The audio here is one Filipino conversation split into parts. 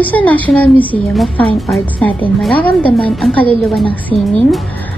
Dito sa National Museum of Fine Arts natin mararamdaman ang kaluluwa ng sining,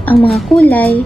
ang mga kulay,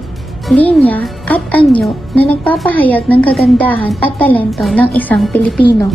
linya at anyo na nagpapahayag ng kagandahan at talento ng isang Pilipino.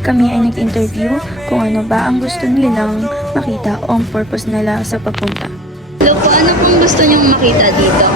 Kami ay nag-interview kung ano ba ang gusto nilang makita o ang purpose nila sa pagpunta. Hello po, ano pong gusto niyong makita dito?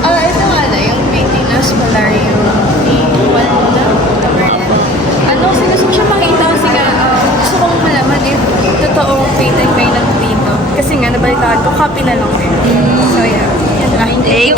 Ah, ito nga na, yung painting na Spolarium ni Wanda. Ano, ko siya makita kasi nga, ah, gusto kong malaman if totoong painting ba yung nandito. Kasi nga, nabalitaan ko, copy na lang. So, yeah. Thank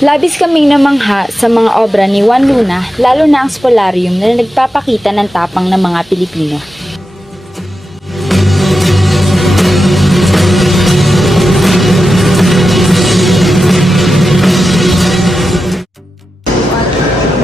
Labis kaming namangha sa mga obra ni Juan Luna, lalo na ang spolarium na nagpapakita ng tapang ng mga Pilipino.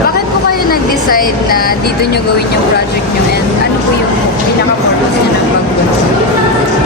Bakit po kayo nag-decide na dito nyo gawin yung project nyo and ano po yung pinaka-purpose nyo ng pagpunta?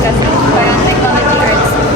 Kasi, parang technology art school.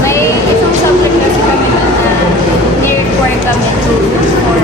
May isang subject kasi kami na ni-require kami to for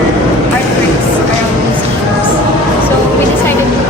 artworks around museums. So, we decided to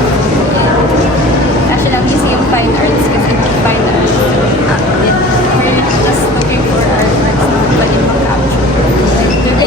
National Museum of Fine Arts kasi fine arts. We're just looking for artworks na pwede mag-capture.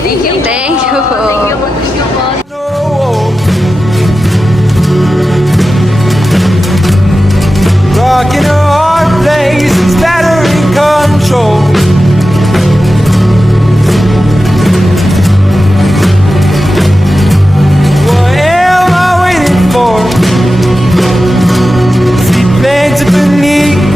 Thank you. Thank you. Thank you. Thank you po. Rocking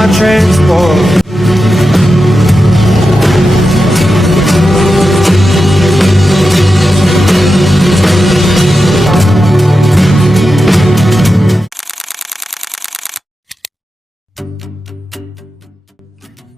my transport.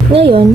Ngayon,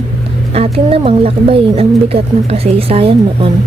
atin namang lakbayin ang bigat ng kasaysayan noon.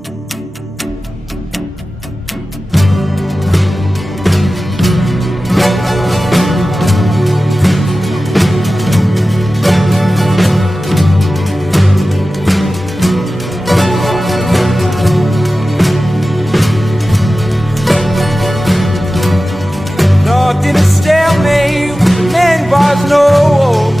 Bars no hope.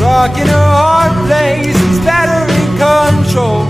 Rocking a hard place, it's better in control.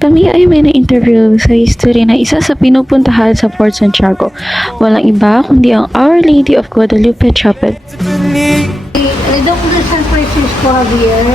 Kami ay may na-interview sa history na isa sa pinupuntahan sa Fort Santiago. Walang iba kundi ang Our Lady of Guadalupe Chapel. Redong de San Francisco Javier,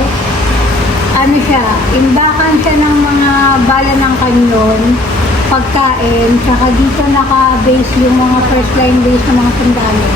ano siya, imbakan siya ng mga bala ng kanyon, pagkain, saka dito naka-base yung mga first line base ng mga sundalo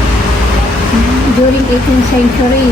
during 18th century.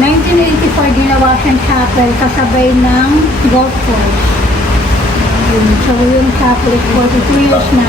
1984, ginawa siyang chapel kasabay ng golf course. So yung chapel is 42 years na.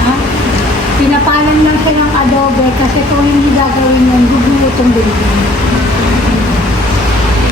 Pinapalan lang siya ng adobe kasi kung hindi gagawin yun, gugulo itong building.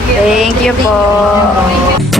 Thank you po.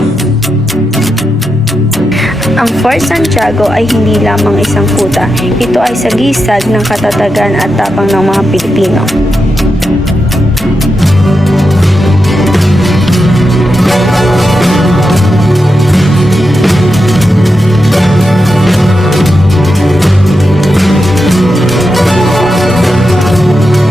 Ang Fort Santiago ay hindi lamang isang kuta. Ito ay sagisag ng katatagan at tapang ng mga Pilipino.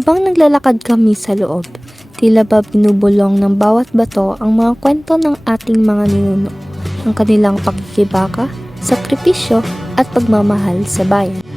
Habang naglalakad kami sa loob, tila ba binubulong ng bawat bato ang mga kwento ng ating mga ninuno, ang kanilang pakikibaka, sakripisyo at pagmamahal sa bayan.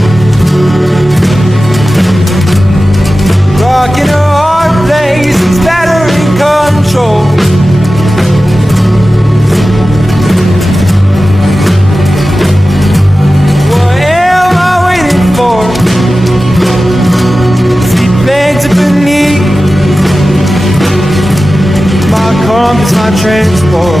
My compass, my transport.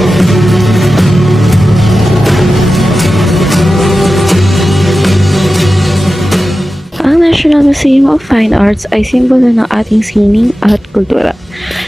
Ang National Museum of Fine Arts ay simbolo ng ating sining at kultura.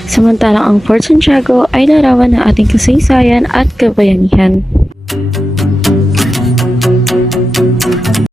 Samantalang ang Fort Santiago ay larawan ng ating kasaysayan at kabayanihan.